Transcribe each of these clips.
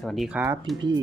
สวัสดีครับพี่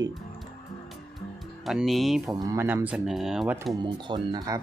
ๆ วันนี้ผมมานำเสนอวัตถุมงคลนะครับ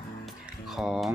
ของ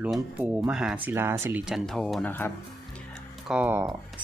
หลวงปู่มหาศิลาสิริจันโทนะครับ ก็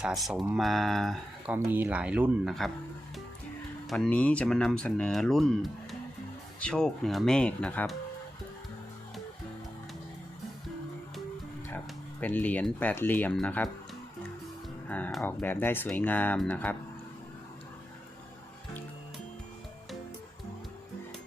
สะสมมาก็มีหลายรุ่นนะครับ วันนี้จะมานำเสนอรุ่นโชคเหนือเมฆนะครับครับ เป็นเหรียญแปดเหลี่ยมนะครับอออกแบบได้สวยงามนะครับ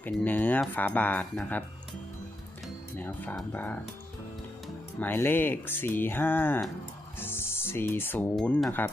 เป็นเนื้อฝาบาทนะครับ เนื้อฝาบาท หมายเลข 4540 นะครับ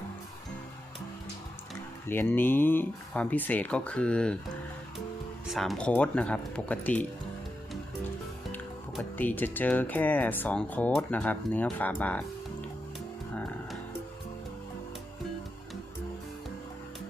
เหรียญนนี้ความพิเศษก็คือ 3 โค้ดนะครับ ปกติ ปกติจะเจอแค่ 2 โค้ดนะครับ เนื้อฝาบาท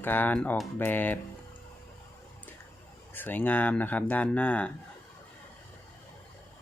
การออกแบบ วยงามนะครับ ด้านหน้า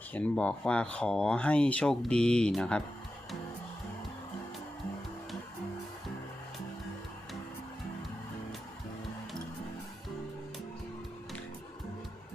เขียนบอกว่าขอให้โชคดีนะครับ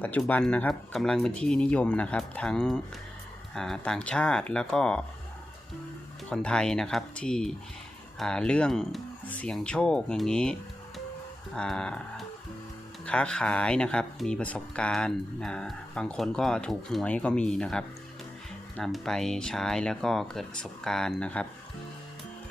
ปัจจุบันนะครับกำลังเป็นที่นิยมนะครับ ทั้งต่างชาติแล้วก็คนไทยนะครับที่เรื่องเสี่ยงโชคอย่างนี้ ค้าขายนะครับ มีประสบการณ์นะบางคนก็ถูกหวยก็มีนะครับนำไปใช้แล้วก็เกิดประสบการณ์นะครับ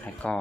แล้วก็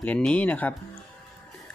เหรียญนนี้นะครับ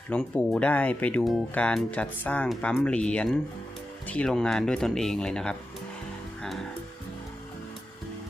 หลวงปู่ได้ไปดูการจัดสร้างปั๊มเหรียญที่โรงงานด้วยตนเองเลยนะครับ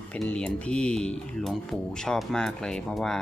เป็นเหรียญที่หลวงปู่ชอบมากเลย เพราะว่า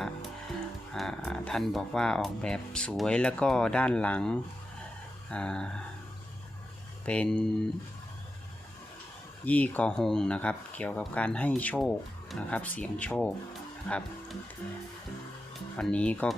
ท่านบอกว่าออกแบบสวยแล้วก็ด้านหลังเป็นยี่กอหงนะครับ เกี่ยวกับการให้โชคนะครับ เสียงโชคนะครับ วันนี้ก็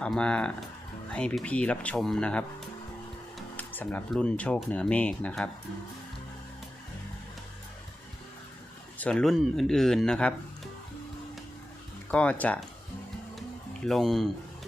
เอามาให้พี่ๆรับชมนะครับสำหรับรุ่นโชคเหนือเมฆนะครับ ส่วนรุ่นอื่นๆนะครับ ก็จะลง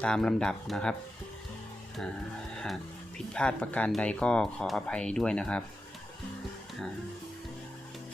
ตามลำดับนะครับหากผิดพลาดประการใดก็ขออภัยด้วยนะครับ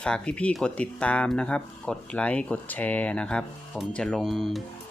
ฝากพี่ๆกดติดตามนะครับ กดไลค์กดแชร์นะครับ ผมจะลง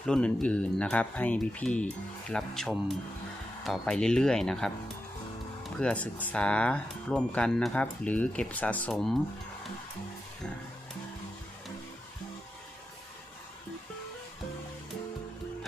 รุ่นอื่นๆนะครับ ให้พี่ๆรับชมต่อไปเรื่อยๆนะครับ เพื่อศึกษาร่วมกันนะครับ หรือเก็บสะสม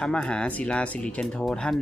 ระมหาศิลาสิริจันโทท่าน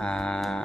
อา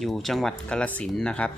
อยู่จังหวัดกาลสินนะครับ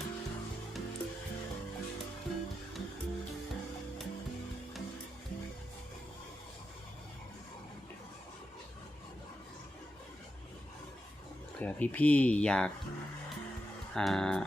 เผื่อพี่ๆอยากอา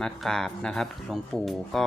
มากราบนะครับหลวงปู่ก็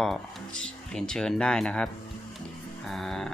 เรียนเชิญได้นะครับอ่า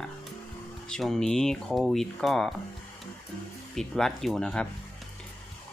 ช่วงนี้โควิดก็ปิดวัดอยู่นะครับ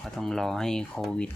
ก็ต้องรอให้โควิด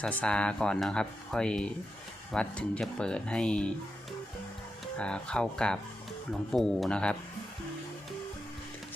ซาซาก่อนนะครับ ค่อยวัดถึงจะเปิดให้เข้ากับหลวงปู่นะครับ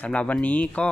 สำหรับวันนี้ก็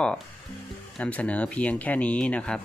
นำเสนอเพียงแค่นี้นะครับ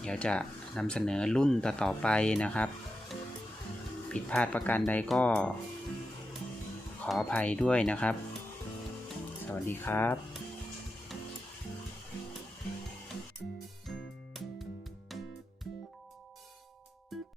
เดี๋ยวจะนำเสนอรุ่นต่อๆไปนะครับ ผิดพลาดประการใดก็ขออภัยด้วยนะครับ สวัสดีครับ